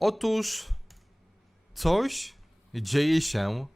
Otóż coś dzieje się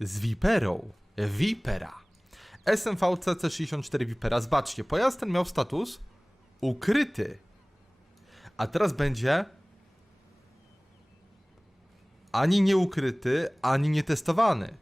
z Viperą. Vipera. SMV CC64 Vipera. Zobaczcie, pojazd ten miał status ukryty. A teraz będzie ani nieukryty, ani nietestowany.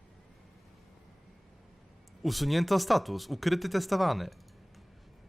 Usunięto status, ukryty testowany.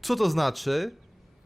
Co to znaczy?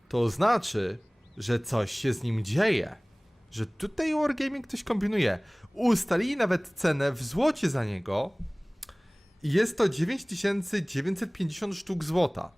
To znaczy, że coś się z nim dzieje. Że tutaj Wargaming ktoś kombinuje. Ustalili nawet cenę w złocie za niego. I jest to 9950 sztuk złota.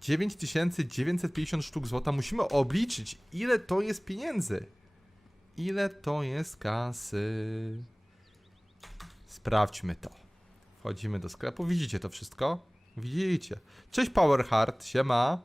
9950 sztuk złota. Musimy obliczyć, ile to jest pieniędzy. Ile to jest kasy. Sprawdźmy to. Wchodzimy do sklepu. Widzicie to wszystko? Widzicie. Cześć Power Hard, siema.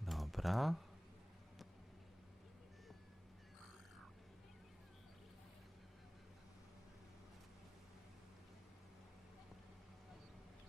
Dobra.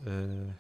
Yy.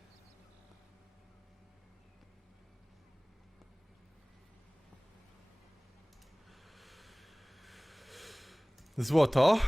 Złoto.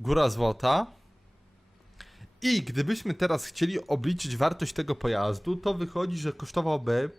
Góra złota. I gdybyśmy teraz chcieli obliczyć wartość tego pojazdu, to wychodzi, że kosztowałby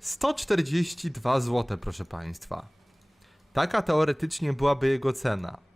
142 zł, proszę Państwa. Taka teoretycznie byłaby jego cena.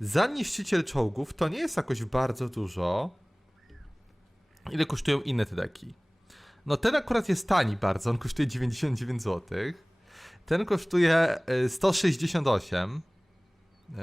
Za niszczyciel czołgów to nie jest jakoś bardzo dużo. Ile kosztują inne te deki? No ten akurat jest tani bardzo, on kosztuje 99 zł. Ten kosztuje y, 168 yy,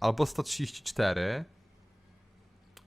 albo 134.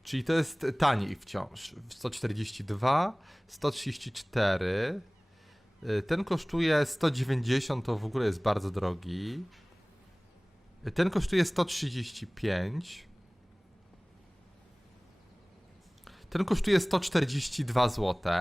Czyli to jest taniej wciąż. 142, 134. Y, Ten kosztuje 190, to w ogóle jest bardzo drogi. Ten kosztuje 135. Ten kosztuje 142 zł.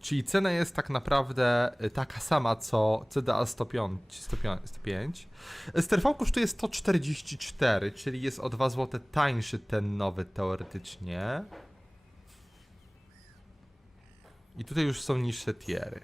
Czyli cena jest tak naprawdę y, taka sama co CDA 105. 105, 105. STRV kosztuje 144, czyli jest o 2 zł tańszy ten nowy teoretycznie. I tutaj już są niższe tiery.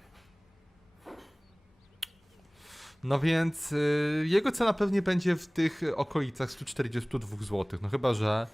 No więc y, jego cena pewnie będzie w tych okolicach 142 zł. No chyba, że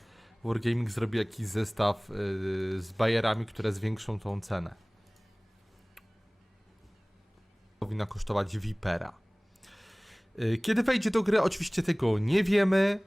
Wargaming zrobi jakiś zestaw y, z bajerami, które zwiększą tą cenę. Powinna kosztować Vipera. Y, Kiedy wejdzie do gry, oczywiście tego nie wiemy,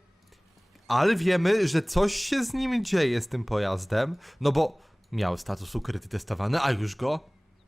ale wiemy, że coś się z nim dzieje z tym pojazdem, no bo miał status ukryty testowany, a już go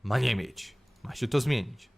ma nie mieć. Ma się to zmienić.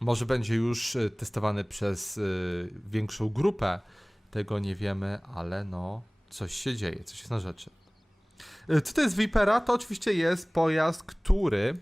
Może będzie już y, testowany przez y, większą grupę, tego nie wiemy, ale no coś się dzieje, coś jest na rzeczy. Y, Co to jest Vipera? To oczywiście jest pojazd, który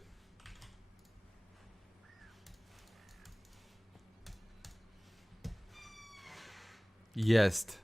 jest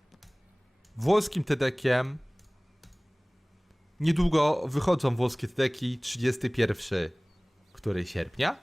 włoskim TDK-iem. Niedługo wychodzą włoskie TDK 31 który sierpnia.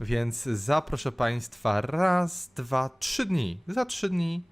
Więc za proszę Państwa raz, dwa, trzy dni. Za trzy dni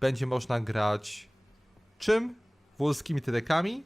będzie można grać czym? Włoskimi TDK-ami.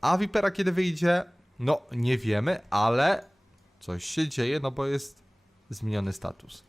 A Vipera kiedy wyjdzie? No nie wiemy, ale coś się dzieje, no bo jest zmieniony status.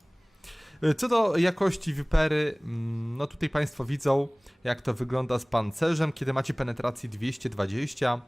Co do jakości Vipery, mm, no tutaj Państwo widzą, jak to wygląda z pancerzem, kiedy macie penetracji 220.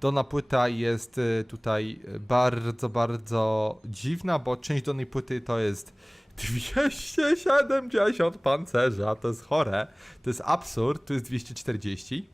Dona płyta jest y, tutaj bardzo, bardzo dziwna, bo część dolnej płyty to jest 270 pancerza, to jest chore, to jest absurd, tu jest 240.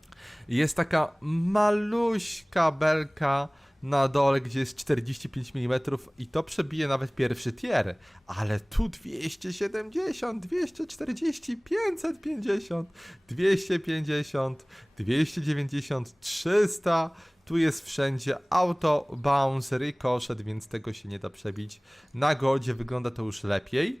Jest taka maluśka belka na dole, gdzie jest 45 mm i to przebije nawet pierwszy tier. Ale tu 270, 240, 550, 250, 290, 300. Tu jest wszędzie auto, bounce, ricochet, więc tego się nie da przebić. Na godzie wygląda to już lepiej.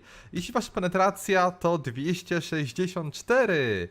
Jeśli wasza penetracja to 264,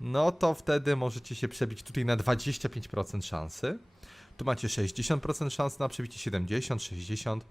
no to wtedy możecie się przebić tutaj na 25% szansy. Tu macie 60% szans na przebicie, 70, 60.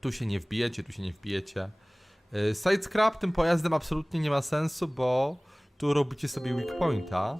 Tu się nie wbijecie, tu się nie wbijecie. Yy, Side scrap tym pojazdem absolutnie nie ma sensu, bo tu robicie sobie weak pointa.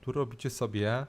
Tu robicie sobie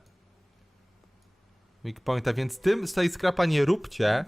Weak pointa, więc tym z skrapa nie róbcie.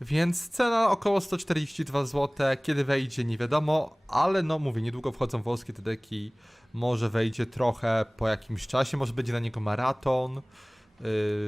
Więc cena około 142 zł, kiedy wejdzie nie wiadomo, ale no mówię, niedługo wchodzą włoskie te deki, może wejdzie trochę po jakimś czasie, może będzie na niego maraton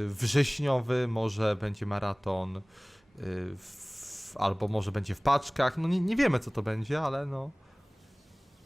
wrześniowy, może będzie maraton yy, w, albo może będzie w paczkach, no nie, nie wiemy co to będzie, ale no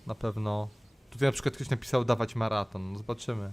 na pewno, tutaj na przykład ktoś napisał dawać maraton, no zobaczymy.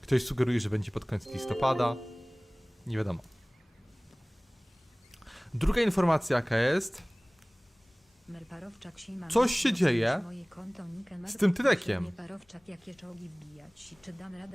Ktoś sugeruje, że będzie pod koniec listopada, nie wiadomo. Druga informacja jaka jest. Coś się dzieje z tym Tydekiem.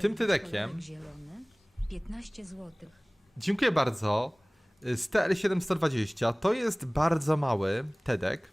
Tym Tydekiem. Kolorek Zielony? 15 zł. Dziękuję bardzo. Z TL7120 to jest bardzo mały TEDek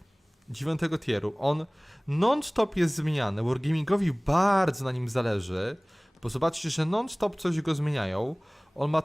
9 tieru. On non-stop jest zmieniany. Wargamingowi bardzo na nim zależy, bo zobaczcie, że non-stop coś go zmieniają. On ma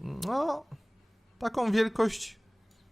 no taką wielkość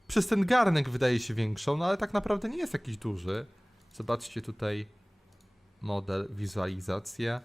przez ten garnek wydaje się większą, no ale tak naprawdę nie jest jakiś duży. Zobaczcie tutaj model, wizualizację.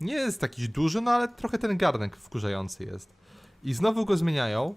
Nie jest jakiś duży, no ale trochę ten garnek wkurzający jest. I znowu go zmieniają.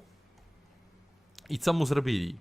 I co mu zrobili?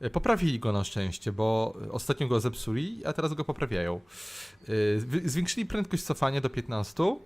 E, Poprawili go na szczęście, bo ostatnio go zepsuli, a teraz go poprawiają. E, Zwiększyli prędkość cofania do 15.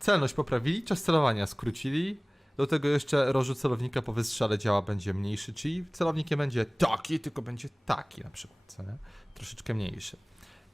Celność poprawili, czas celowania skrócili. Do tego jeszcze rozrzut celownika po wystrzale działa będzie mniejszy, czyli celownik nie będzie taki, tylko będzie taki na przykład, nie? troszeczkę mniejszy.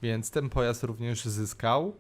Więc ten pojazd również zyskał.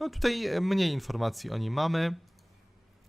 No tutaj e, mniej informacji o nim mamy.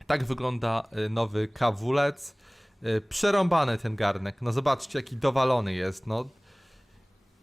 Tak wygląda y, nowy kawulec. Y, Przerąbany ten garnek. No zobaczcie, jaki dowalony jest. No.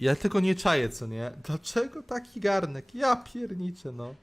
Ja tego nie czaję, co nie? Dlaczego taki garnek? Ja pierniczę, no.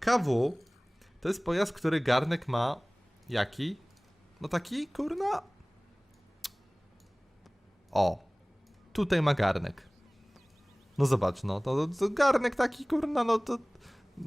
KW to jest pojazd, który garnek ma. Jaki? No taki, kurna. O. Tutaj ma garnek. No zobacz, no. To, to garnek taki, kurna, no to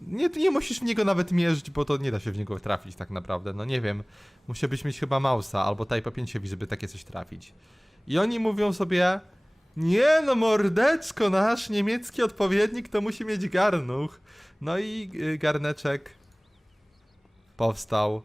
nie, nie musisz w niego nawet mierzyć, bo to nie da się w niego trafić tak naprawdę. No nie wiem. Musiałbyś mieć chyba Mausa albo Type 5, żeby takie coś trafić. I oni mówią sobie. Nie no, mordeczko, nasz niemiecki odpowiednik to musi mieć garnuch. No i y, garneczek powstał.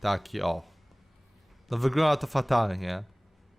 Taki o. No wygląda to fatalnie.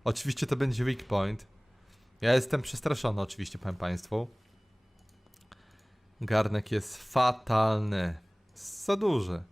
Oczywiście to będzie weak point. Ja jestem przestraszony, oczywiście, powiem Państwu. Garnek jest fatalny. Za duży.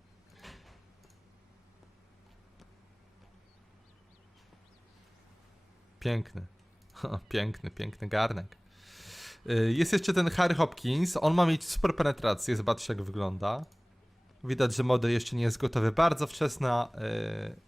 Piękny. piękny, piękny garnek. Y, Jest jeszcze ten Harry Hopkins. On ma mieć super penetrację. Zobaczcie, jak wygląda. Widać, że model jeszcze nie jest gotowy. Bardzo wczesna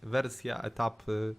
y, wersja, etap y,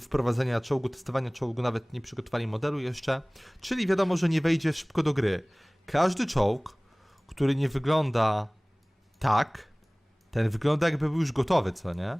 wprowadzenia czołgu, testowania czołgu. Nawet nie przygotowali modelu jeszcze. Czyli wiadomo, że nie wejdzie szybko do gry. Każdy czołg, który nie wygląda tak, ten wygląda jakby był już gotowy, co nie?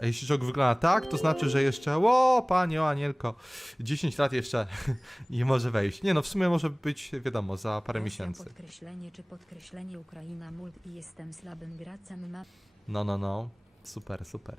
A jeśli czołg wygląda tak, to znaczy, że jeszcze, o panie, o anielko, 10 lat jeszcze nie może wejść. Nie no, w sumie może być, wiadomo, za parę miesięcy. Podkreślenie czy podkreślenie Ukraina multi jestem słabym gracem ma No, no, no. Super, super.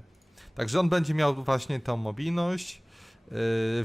Także on będzie miał właśnie tą mobilność yy,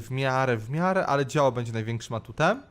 w miarę, w miarę, ale działo będzie największym atutem.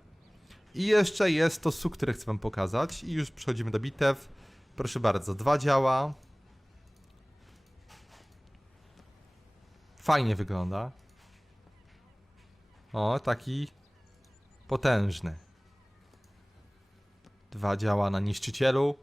I jeszcze jest to SU, który chcę wam pokazać. I już przechodzimy do bitew. Proszę bardzo, dwa działa. Fajnie wygląda. O, taki potężny. Dwa działa na niszczycielu.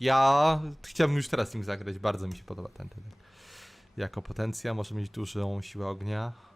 Ja chciałbym już teraz nim zagrać, bardzo mi się podoba ten ten. Jako potencja może mieć dużą siłę ognia.